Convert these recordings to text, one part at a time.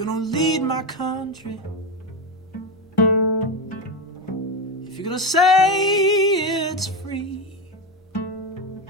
you're gonna lead my country, if you're gonna say it's free, I'm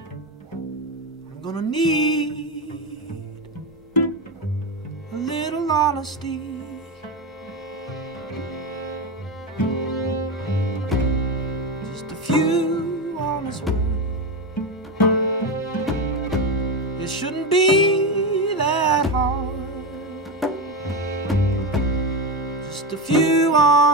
gonna need a little honesty.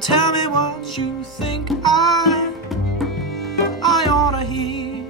Tell me what you think I I ought to hear.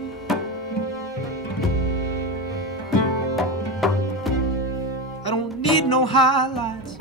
I don't need no highlights,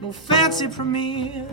no fancy premiere.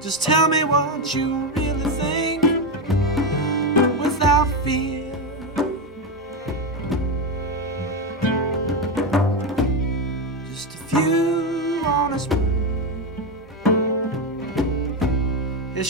Just tell me what you really think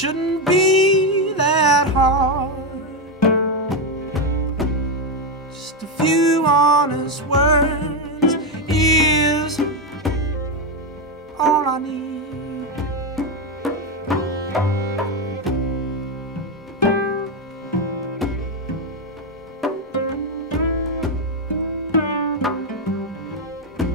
shouldn't be that hard.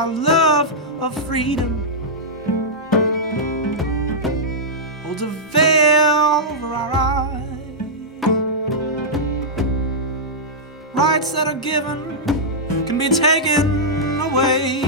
Our love of freedom holds a veil over our eyes. rights that are given can be taken away.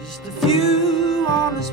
Just a few words.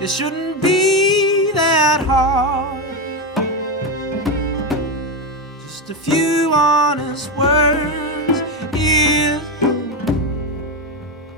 It shouldn't be that hard. A few honest words is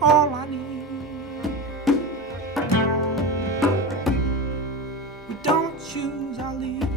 all I need. We don't choose our leaders,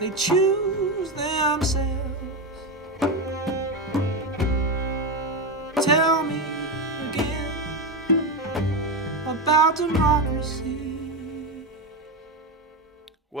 they choose themselves.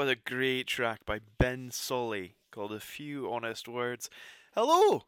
What a great track by Ben Sollee called A Few Honest Words. Hello!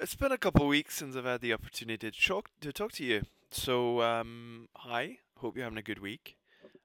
It's been a couple of weeks since I've had the opportunity to talk to, talk to you. So, um, hi, hope you're having a good week.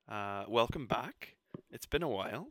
Uh, welcome back. It's been a while.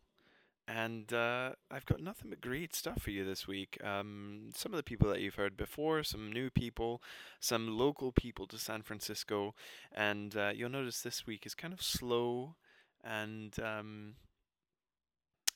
And uh, I've got nothing but great stuff for you this week. Um, some of the people that you've heard before, some new people, some local people to San Francisco. And uh, you'll notice this week is kind of slow and um,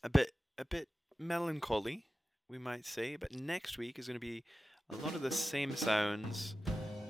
a bit a bit melancholy, we might say. But next week is going to be a lot of the same sounds,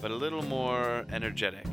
but a little more energetic,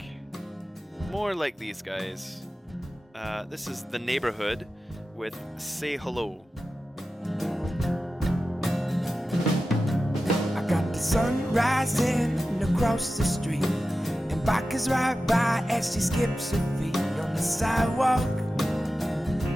more like these guys. Uh, this is the Naybrhood with "Say Hello." I got the sun rising across the street, and bikers ride by as she skips her feet on the sidewalk.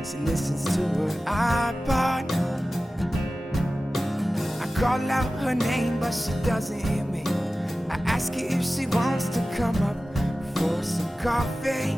She listens to her iPod. I call out her name, but she doesn't hear me. I ask her if she wants to come up for some coffee,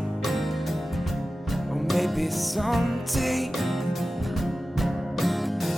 or maybe some tea.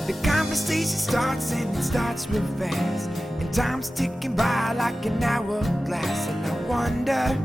The conversation starts and it starts real fast. And time's ticking by like an hourglass. And I wonder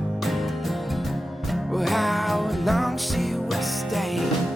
well, how long she will stay.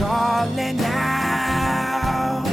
Calling out,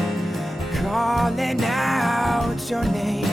calling out your name,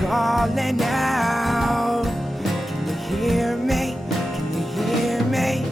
calling out. Can you hear me? Can you hear me?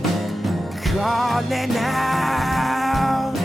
Calling out,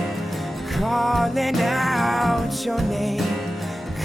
calling out your name,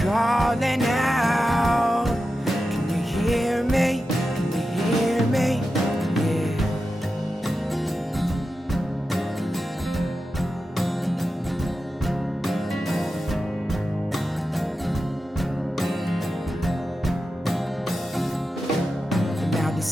calling out. Can you hear me?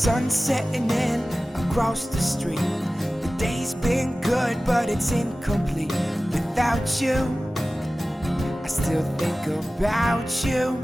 The setting in across the street. The day's been good, but it's incomplete without you. I still think about you.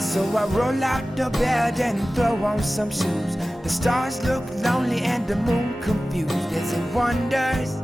So I roll out the bed and throw on some shoes. The stars look lonely and the moon confused as it wonders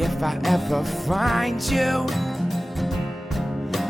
if I ever find you.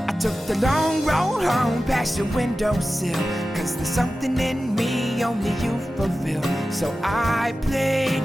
I took the long road home past your windowsill. Cause there's something in me only you fulfill. So I plead,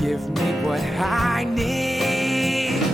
give me what I need.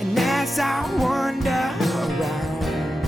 And as I wander around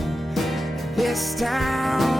this town,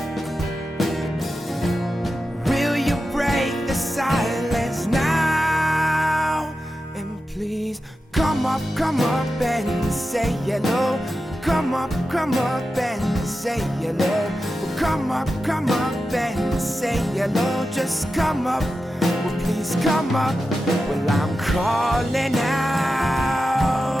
up, come up and say hello. Come up, come up and say hello. Come up, come up and say hello. Just come up, well, please come up. Well, I'm calling out,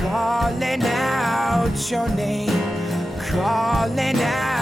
calling out your name, calling out.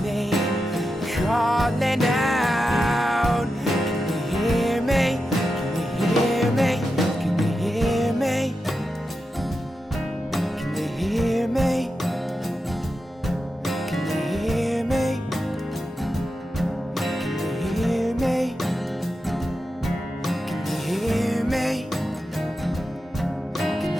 Name, calling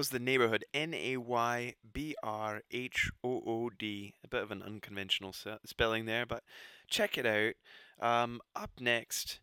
was the Naybrhood. N A Y B R H O O D. A bit of an unconventional spelling there, but check it out. Um, up next,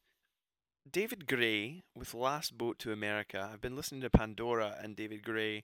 David Gray with Last Boat to America. I've been listening to Pandora, and David Gray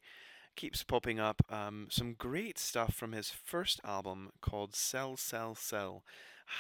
keeps popping up. Um, some great stuff from his first album called Sell, Sell, Sell.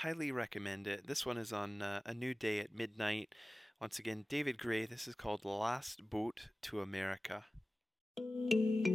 Highly recommend it. This one is on uh, A New Day at Midnight. Once again, David Gray. This is called Last Boat to America. Música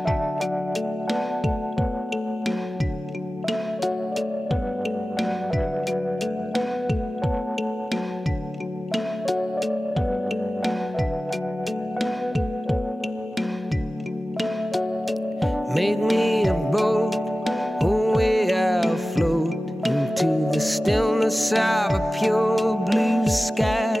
stillness of a pure blue sky.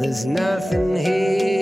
There's nothing here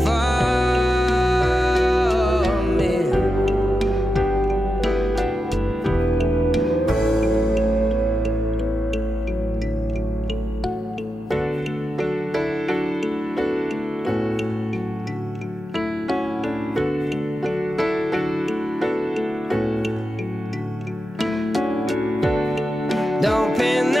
Don't pin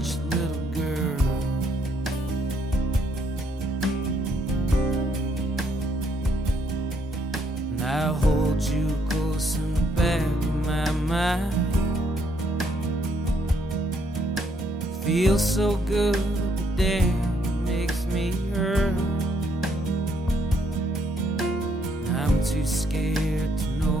too scared to know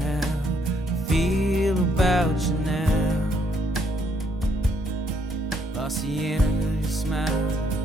how I feel about you now. Lost the energy to smile.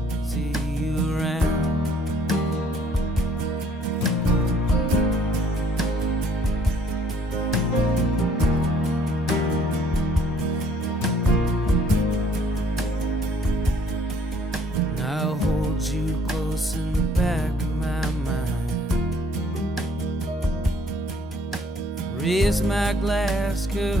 my glass, cause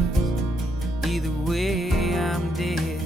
either way I'm dead.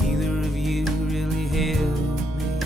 Neither of you really helped me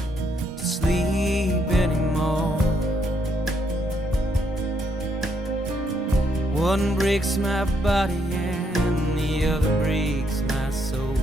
to sleep anymore. One breaks my body and the other breaks my soul.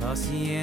Lost the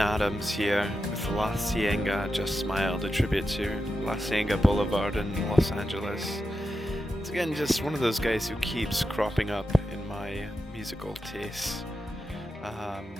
Adams here with La Cienega Just Smiled, a tribute to La Cienega Boulevard in Los Angeles. It's again just one of those guys who keeps cropping up in my musical tastes. Um,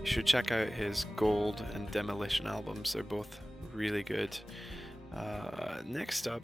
you should check out his Gold and Demolition albums, they're both really good. Uh, next up,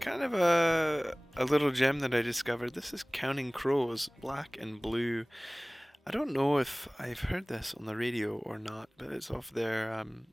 kind of a, a little gem that I discovered. This is Counting Crows, Black and Blue. I don't know if I've heard this on the radio or not, but it's off their um,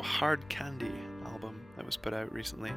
Hard Candy album that was put out recently.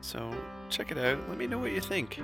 So check it out. Let me know what you think.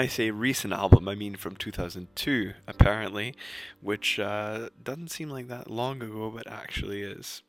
I say recent album, I mean from 2002, apparently, which uh, doesn't seem like that long ago, but actually is.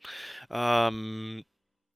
Um,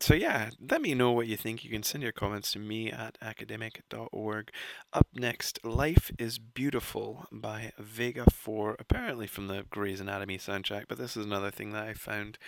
so yeah, let me know what you think. You can send your comments to me at academic.org. Up next, Life is Beautiful by Vega4, apparently from the Grey's Anatomy soundtrack, but this is another thing that I found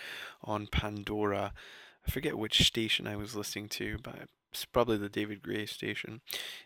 on Pandora. I forget which station I was listening to, but it's probably the David Gray station.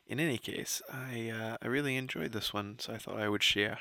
In any case, I uh, I really enjoyed this one, so I thought I would share.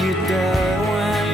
you down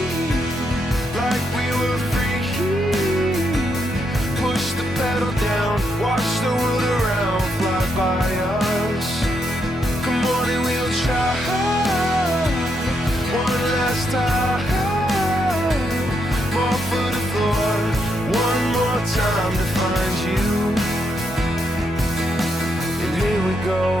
go,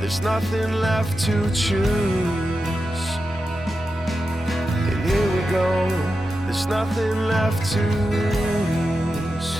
there's nothing left to choose. And here we go, there's nothing left to lose.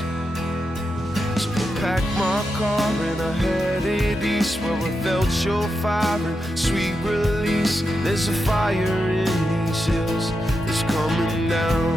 So I packed my car and I headed east where I felt your fire and sweet release. There's a fire in these hills that's coming down.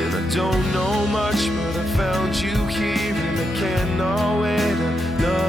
And I don't know much, but I found you here and I can't know it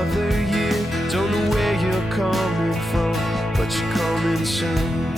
another year. Don't know where you're coming from, but you're coming soon.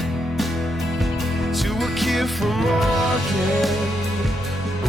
To a kid from Oregon,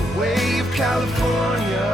away of California.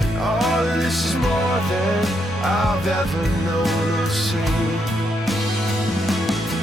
And all of this is more than I've ever known or seen.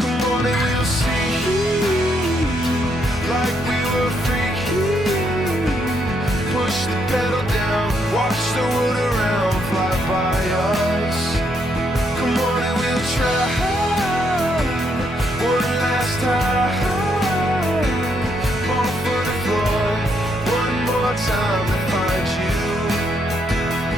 Come on and we'll see like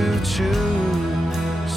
to choose.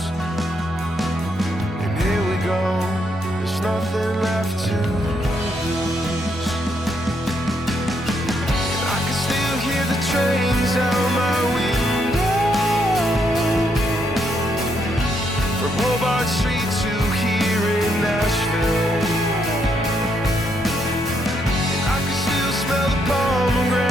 And here we go.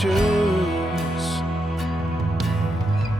Choose.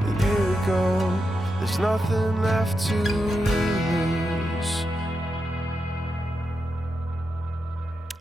And here we go, there's nothing left to lose.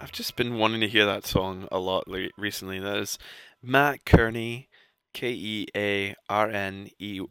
I've just been wanting to hear that song a lot recently. That is Mat Kearney, K E A R N E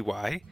Y,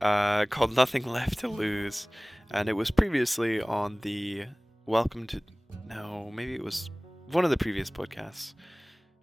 uh, called Nothing Left to Lose. And it was previously on the Welcome to. No, maybe it was one of the previous podcasts.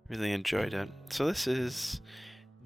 Really enjoyed it. So this is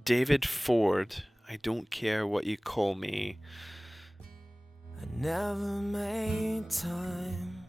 David Ford. I don't care what you call me. I never made time.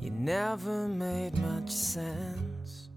You never made much sense.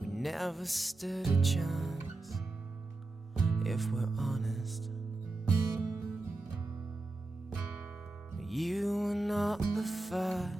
We never stood a chance, if we're honest. You were not the first,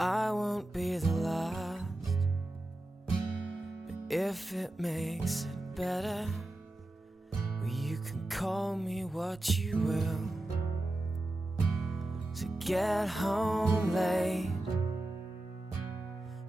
I won't be the last. But if it makes it better, well, you can call me what you will. To get home late,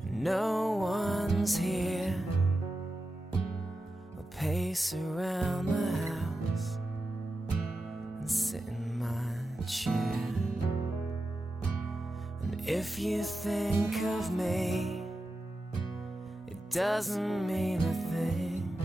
no one's here. I'll pace around the house and sit in my chair. If you think of me, it doesn't mean a thing.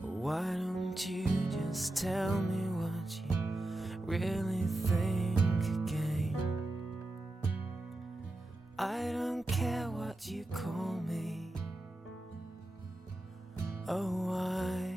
Why don't you just tell me what you really think again? I don't care what you call me. Oh, I.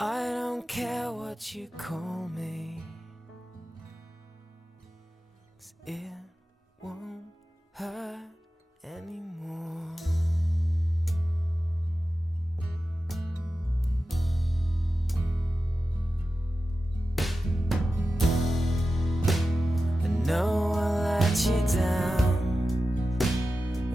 I don't care what you call me.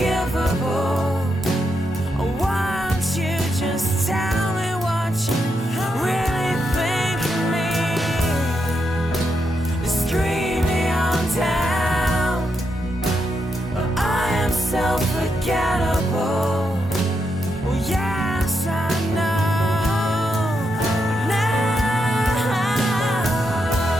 Unforgivable.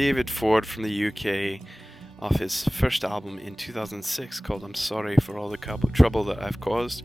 David Ford from the UK off his first album in 2006 called I'm Sorry for All the Trouble That I've Caused.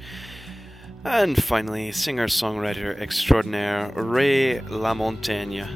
And finally, singer songwriter extraordinaire Ray LaMontagne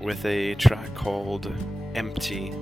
with a track called Empty.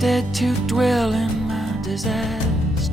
Instead to dwell in my disasters.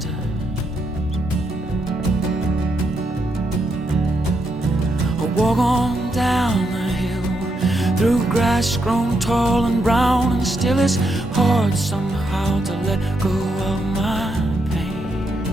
I walk on down the hill through grass grown tall and brown, and still it's hard somehow to let go of my pain.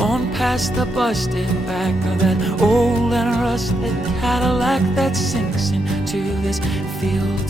On past the busted back of that old and rusted Cadillac that sinks into this field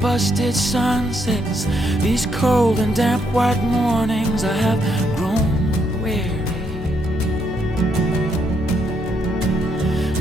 busted sunsets, these cold and damp white mornings, I have grown weary.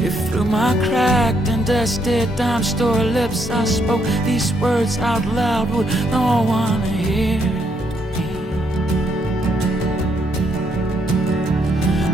If through my cracked and dusted dime store lips I spoke these words out loud, would no one hear me?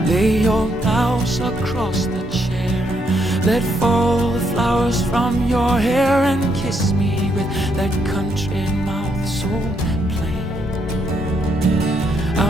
Lay your blouse across the chair, let fall the flowers from your hair, and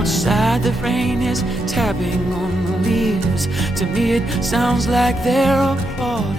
Outside, the rain is tapping on the leaves. To me, it sounds like they're applauding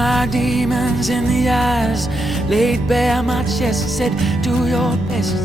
my demons in the eyes, laid bare my chest, said, Do your best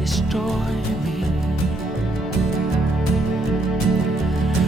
destroy me.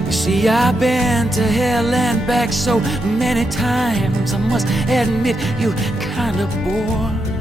You see, I've been to hell and back so many times, I must admit you kinda bore me.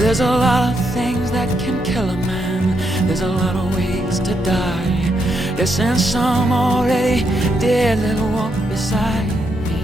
There's a lot of things that can kill a man. There's a lot of ways to die. Yes, and some already dead little walk beside me.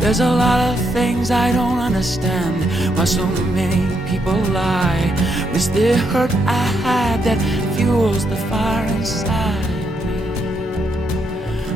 There's a lot of things I don't understand. Why so many people lie. It's the hurt I hide that fuels the fire inside me.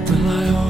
Will I